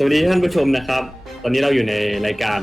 สวัสดีท่านผู้ชมนะครับ ตอนนี้เราอยู่ในรายการ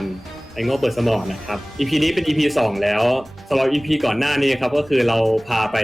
ไอ้โง่เปิดสมองนะครับ EP นี้เป็น EP 2 แล้วสำหรับ EP ก่อนหน้านี้ครับก็คือเราพาไป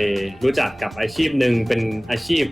รู้จักกับอาชีพหนึ่งเป็นอาชีพ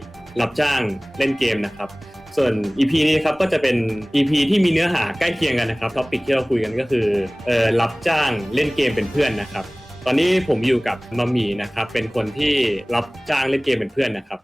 รับจ้างเล่นเกมนะครับ ส่วน EP นี้ครับก็จะเป็น EP ที่มีเนื้อหาใกล้เคียงกันนะครับท็อปิกที่เราคุยกันก็คือเออรับจ้างเล่นเกมเป็นเพื่อนนะครับ ตอนนี้ผมอยู่กับมัมมี่นะครับเป็นคนที่รับจ้างเล่นเกมเป็นเพื่อนนะครับ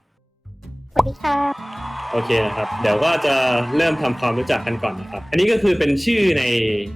สวัสดีค่ะ โอเคนะครับ เดี๋ยวก็จะเริ่มทำความรู้จักกันก่อนนะครับ อันนี้ก็คือเป็นชื่อใน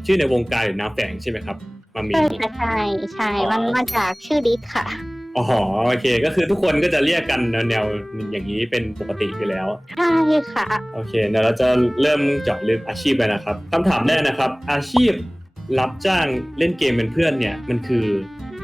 ชื่อในวงการหรือน้ำแฝงใช่ไหมครับมามีใช่ค่ะใช่ใช่มันมาจากชื่อดิสค่ะอ๋อโอเค ก็คือทุกคนก็จะเรียกกันแนวๆอย่างนี้เป็นปกติอยู่แล้วใช่ค่ะ โอเคเดี๋ยวเราจะเริ่มเจาะลึกอาชีพไปนะครับคำถามแรกนะครับ อาชีพรับจ้างเล่นเกมเป็นเพื่อนเนี่ยมันคือ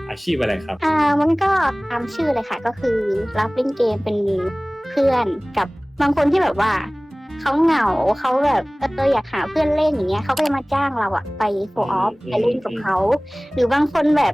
อาชีพอะไรครับ อ่า มันก็ตามชื่อเลยค่ะ ก็คือรับเล่นเกมเป็นเพื่อนกับ บางคนที่แบบว่าเขาเหงาเขาแบบเอออยากหาเพื่อนเล่นอย่างเงี้ยเขาก็จะมาจ้างเราอะไปโฟออฟอืมไปเล่นกับเขาหรือบางคนแบบ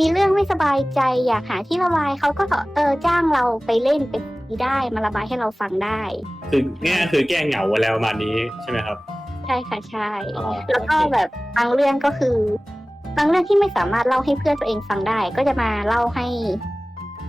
มีเรื่องไม่สบายใจ อยากหาที่ระบายเขาก็เออจ้างเราไปเล่นไปได้มาระบายให้เราฟังได้ คือง่ายๆคือแก้เหงาอะไรประมาณนี้ใช่ไหมครับ ใช่ค่ะใช่อ๋อแล้วก็โอเคแบบบางเรื่องก็คือบางเรื่องที่ไม่สามารถเล่าให้เพื่อนตัวเองฟังได้ ก็จะมาเล่าให้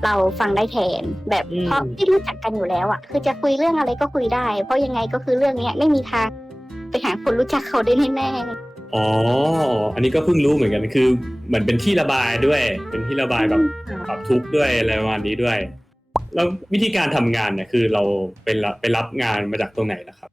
เราฟังได้แทนแบบเพราะที่รู้จักกันอยู่แล้วอะคือจะคุยเรื่องอะไรก็คุยได้ เพราะยังไงก็คือเรื่องเนี้ยไม่มีทางไปหาคนรู้จักเขาได้แน่อ๋อ อันนี้ก็เพิ่งรู้เหมือนกัน คือเหมือนเป็นที่ระบายด้วย เป็นที่ระบายแบบปรับทุกข์ด้วยอะไรประมาณนี้ด้วย แล้ววิธีการทำงานเนี่ยคือเราเป็นรับไปรับงานมาจากตรงไหนนะครับ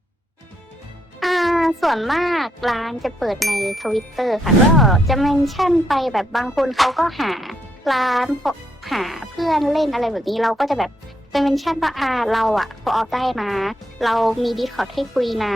ๆอ่า ส่วนมากร้านจะเปิดในทวิตเตอร์ค่ะ ก็จะเมนชั่นไปแบบบางคนเขาก็หาร้าน หาเพื่อนเล่นอะไรแบบนี้เราก็จะแบบไปเมนชั่นว่าอ่าเราอะพอออฟได้นะ เรามีดิสคอร์ดให้คุยนะ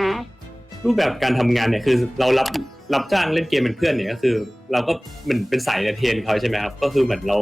รูปแบบการทำงานเนี่ยคือเรารับรับจ้างเล่นเกมเป็นเพื่อนเนี่ยก็คือ เราก็เหมือนเป็นสายเอนเตอร์เทนเขาใช่ไหมครับก็คือเหมือนเรา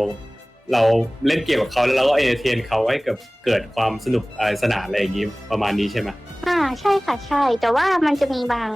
เราเล่นเกมกับเขาแล้วเราก็เอนเตอร์เทนเขาให้เกิดเกิดความสนุกอะไรสนานอะไรอย่างนี้ประมาณนี้ใช่ไหมอ่าใช่ค่ะใช่ แต่ว่ามันจะมีบาง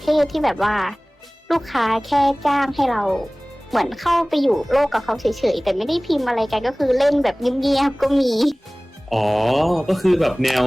เพศที่แบบว่า ลูกค้าแค่จ้างให้เรา เหมือนเข้าไปอยู่โลกกับเขาเฉยๆ แต่ไม่ได้พิมพ์อะไรกันก็คือเล่นแบบเงียบๆก็มี อ๋อ ก็คือแบบแนว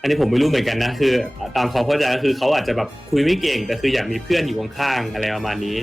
อันนี้ผมไม่รู้เหมือนกันนะ คือ ตามความเข้าใจก็คือเขาอาจจะแบบคุยไม่เก่ง แต่คืออยากมีเพื่อนอยู่ข้างๆอะไรประมาณนี้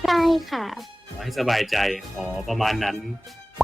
ใช่ค่ะให้สบายใจ อ๋อ ประมาณนั้น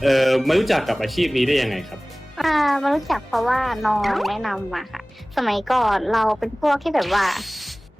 เออมารู้จักกับอาชีพนี้ได้ยังไงครับอ่ามารู้จักเพราะว่าน้องแนะนำมาค่ะ สมัยก่อนเราเป็นพวกที่แบบว่า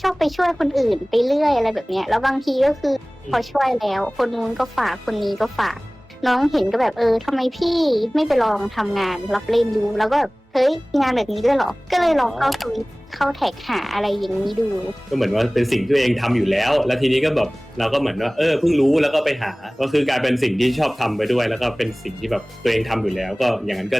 ชอบไปช่วยคนอื่นไปเรื่อยอะไรแบบเนี้ย แล้วบางทีก็คือพอช่วยแล้ว คนนู้นก็ฝากคนนี้ก็ฝาก น้องเห็นก็แบบเออทำไมพี่ไม่ไปลองทำงานรับเล่นดู แล้วก็แบบเฮ้ยงานแบบนี้ด้วยเหรอ ก็เลยลองเข้าสวิต เข้าแท็กหาอะไรอย่างนี้ดู ก็เหมือนว่าเป็นสิ่งที่ตัวเองทำอยู่แล้ว แล้วทีนี้ก็แบบเราก็เหมือนว่าเออเพิ่งรู้แล้วก็ไปหา ก็คือกลายเป็นสิ่งที่ชอบทำไปด้วย แล้วก็เป็นสิ่งที่แบบตัวเองทำอยู่แล้ว ก็อย่างนั้นก็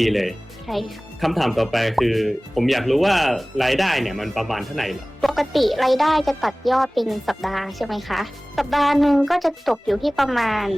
ดีเลยใช่ค่ะคำถามต่อไปคือ ผมอยากรู้ว่ารายได้เนี่ยมันประมาณเท่าไหร่เหรอปกติรายได้จะตัดยอดเป็นสัปดาห์ใช่ไหมคะ สัปดาห์หนึ่งก็จะตกอยู่ที่ประมาณ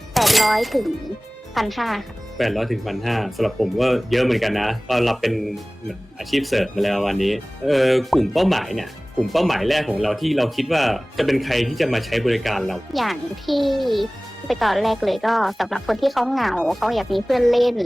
800ถึง1,500ค่ะ แปดร้อยถึงพันห้าสำหรับผมก็เยอะเหมือนกันนะ ก็รับเป็นเหมือนอาชีพเสริมมาแล้ววันนี้เออกลุ่มเป้าหมายเนี่ยกลุ่มเป้าหมายแรกของเราที่เราคิดว่าจะเป็นใครที่จะมาใช้บริการเรา อย่างที่ไปตอนแรกเลยก็สำหรับคนที่เขาเหงาเขาอยากมีเพื่อนเล่น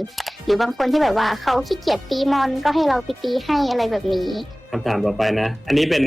หรือบางคนที่แบบว่าเขาขี้เกียจตีมอนก็ให้เราไปตีให้อะไรแบบนี้คำถามต่อไปนะ อันนี้เป็น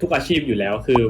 ทุกอาชีพอยู่แล้วคือ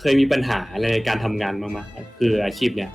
เคยมีปัญหาอะไรในการทำงานบ้างไหมคืออาชีพเนี่ย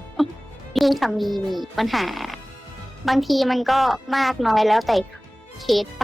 มีค่ะมีมีปัญหา บางทีมันก็มากน้อยแล้วแต่เคสไป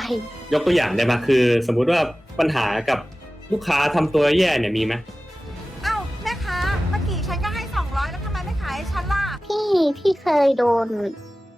ยกตัวอย่างได้ไหมคือ สมมุติว่าปัญหากับลูกค้าทำตัวแย่เนี่ยมีไหมเอ้าแม่ค้าเมื่อกี้ฉันก็ให้ 200 แล้วทำไมไม่ขายให้ฉันล่ะ ที่ที่เคยโดน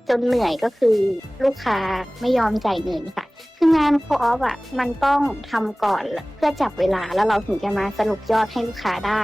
จนเหนื่อยก็คือลูกค้าไม่ยอมจ่ายเงินค่ะ คืองานโคออฟอะมันต้องทำก่อนเพื่อจับเวลาแล้วเราถึงจะมาสรุปยอดให้ลูกค้าได้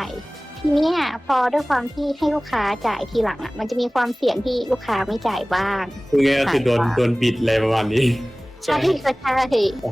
ทีเนี้ยพอด้วยความที่ให้ลูกค้าจ่ายทีหลังอะ มันจะมีความเสี่ยงที่ลูกค้าไม่จ่ายบ้าง คือไงก็คือโดนขายว่าโดนบิดอะไรประมาณนี้ ใช่ก็ใช่อ๋อ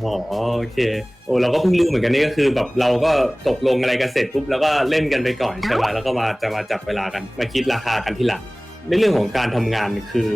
โอเคโอ้เราก็เพิ่งรู้เหมือนกันนี่ก็คือแบบเราก็ตกลงอะไรกันเสร็จปุ๊บแล้วก็เล่นกันไปก่อนใช่ไหมแล้วก็มาจะมาจับเวลากันมาคิดราคากันที่หลัง ในเรื่องของการทำงานคือ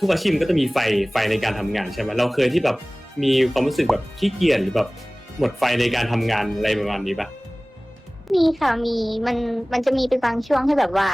ทุกอาชีพมันก็จะมีไฟไฟในการทำงานใช่ไหมเราเคยที่แบบมีความรู้สึกแบบขี้เกียจหรือแบบหมดไฟในการทำงานอะไรประมาณนี้ปะ มีค่ะมีมันมันจะมีเป็นบางช่วงที่แบบว่า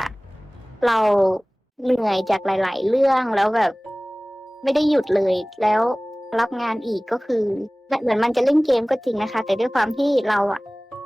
เราเหนื่อยจากหลาย ๆ เรื่องแล้วแบบ ไม่ได้หยุดเลย แล้วรับงานอีกก็คือเหมือนมันจะเล่นเกมก็จริงนะคะ แต่ด้วยความที่เราอะ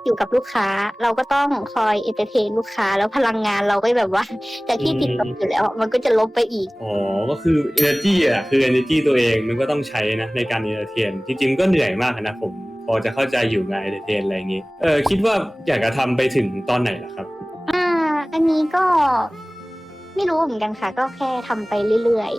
อยู่กับลูกค้า เราก็ต้องคอยเอนเตอร์เทนลูกค้า แล้วพลังงานเราก็แบบว่าจากที่ติดลบอยู่แล้วอะมันก็จะลบไปอีก อ๋อ ก็คือ energy อะ คือ energy ตัวเองมันก็ต้องใช้นะในการ entertain จริงๆก็เหนื่อยมากนะผม พอจะเข้าใจอยู่งาน entertain อะไรอย่างงี้ เออคิดว่าอยากจะทำไปถึงตอนไหนล่ะครับ อ่า อันนี้ก็ไม่รู้เหมือนกันค่ะ ก็แค่ทำไปเรื่อย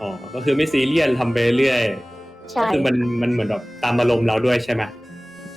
อ๋อ ก็คือไม่ซีเรียสทำไปเรื่อยๆก็ใช่คือมันมันเหมือนแบบตามอารมณ์เราด้วยใช่ไหม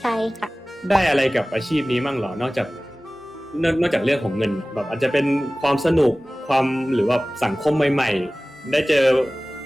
ใช่ค่ะ ได้อะไรกับอาชีพนี้มั่งเหรอ นอกจากนอกนอกจากเรื่องของเงิน แบบอาจจะเป็นความสนุกความหรือว่าสังคมใหม่ ๆ ได้เจอ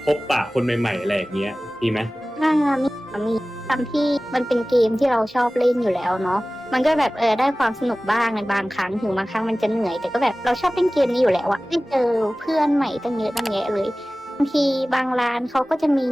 พบปะคนใหม่ ๆ อะไรอย่างเงี้ยมีไหม อ่ามีค่ะ มีตามที่มันเป็นเกมที่เราชอบเล่นอยู่แล้วเนาะมันก็แบบเออได้ความสนุกบ้างในบางครั้งถึงบางครั้งมันจะเหนื่อย แต่ก็แบบเราชอบเล่นเกมนี้อยู่แล้วอะได้เจอเพื่อนใหม่ตั้งเยอะตั้งแยะเลยบางทีบางร้านเขาก็จะมี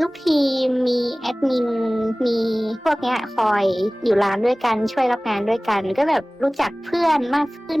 ลูกทีมมีแอดมินมีพวกเนี้ยคอยอยู่ร้านด้วยกันช่วยรับงานด้วยกัน ก็แบบรู้จักเพื่อนมากขึ้น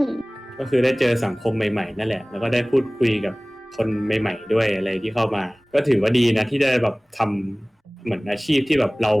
ก็คือได้เจอสังคมใหม่ๆนั่นแหละ แล้วก็ได้พูดคุยกับคนใหม่ ๆ ด้วยอะไรที่เข้ามา ก็ถือว่าดีนะที่ได้แบบทำ เหมือนอาชีพที่แบบเรา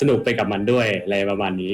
สนุกไปกับมันด้วยอะไรประมาณนี้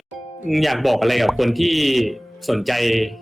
อยากบอกอะไรกับคนที่สนใจ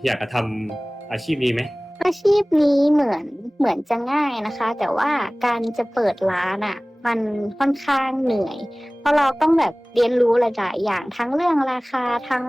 อยากจะทำอาชีพนี้ไหมอาชีพนี้เหมือนเหมือนจะง่ายนะคะ แต่ว่าการจะเปิดร้านอะ มันค่อนข้างเหนื่อย เพราะเราต้องแบบเรียนรู้หลายๆอย่างทั้งเรื่องราคาทั้ง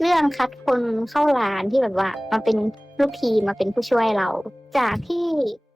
เรื่องคัดคนเข้าร้านที่แบบว่ามาเป็นลูกทีมมาเป็นผู้ช่วยเรา จากที่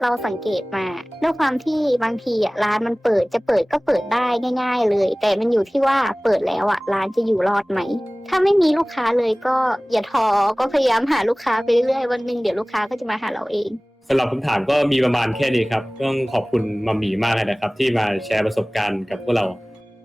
เราสังเกตมาด้วยความที่บางทีอะร้านมันเปิดจะเปิดก็เปิดได้ง่าย ๆ เลย แต่มันอยู่ที่ว่าเปิดแล้วอะร้านจะอยู่รอดไหมถ้าไม่มีลูกค้าเลยก็อย่าท้อก็พยายามหาลูกค้าไปเรื่อยๆวันหนึ่งเดี๋ยวลูกค้าก็จะมาหาเราเองสำหรับคำถามก็มีประมาณแค่นี้ครับต้องขอบคุณมัมหมีมากเลยนะครับ ที่มาแชร์ประสบการณ์กับพวกเรา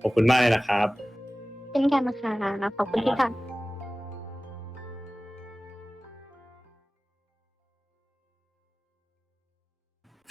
ขอบคุณมากเลยนะครับเช่นกันนะคะขอบคุณที่ค่ะ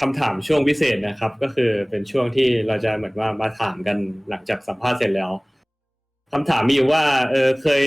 คำถามช่วงพิเศษนะครับ ก็คือเป็นช่วงที่เราจะเหมือนว่ามาถามกันหลังจากสัมภาษณ์เสร็จแล้วคำถามมีอยู่ว่า เออเคย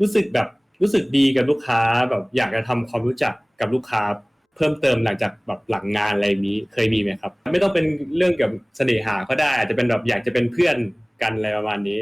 รู้สึกแบบรู้สึกดีกับลูกค้าแบบอยากจะทำความรู้จักกับลูกค้า เพิ่มเติมหลังจากแบบหลังงานอะไรนี้เคยมีไหมครับ ไม่ต้องเป็นเรื่องเกี่ยวกับเสน่หาก็ได้ อาจจะเป็นแบบอยากจะเป็นเพื่อนกันอะไรประมาณนี้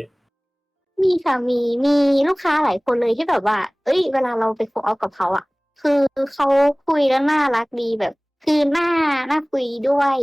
มีค่ะมีมีลูกค้าหลายคนเลยที่แบบว่า เอ้ย เวลาเราไปโฟกัสกับเขาอะคือเขาคุยแล้วน่ารักดีแบบ คือหน้าน่าคุยด้วย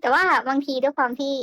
แต่ว่าบางทีด้วยความที่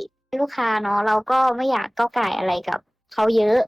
ลูกค้าเนาะเราก็ไม่อยากก้าวไก่ายอะไรกับเขาเยอะ